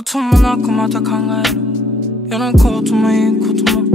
頭もなくまた考える。嫌なこともいいことも。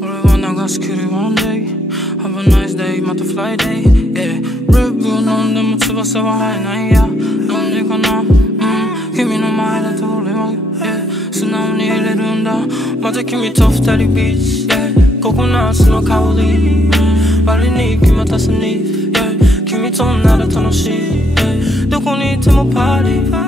俺は流しきる one day Have a nice day また fly day yeah Red Bull 飲んでも翼は生えないや。なんでかな。うん。君の前だと俺は、yeah、素直に入れるんだ。また君と二人ビーチ、yeah、ココナッツの香り、うん、バリに行きまたスニー、yeah、君となら楽しい、yeah、どこにいてもパーティー、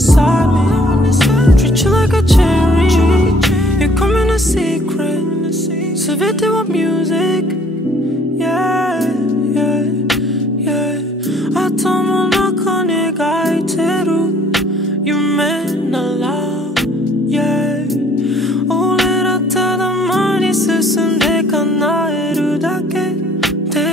inside me Treat you like a cherry. You're coming a secret. So they do music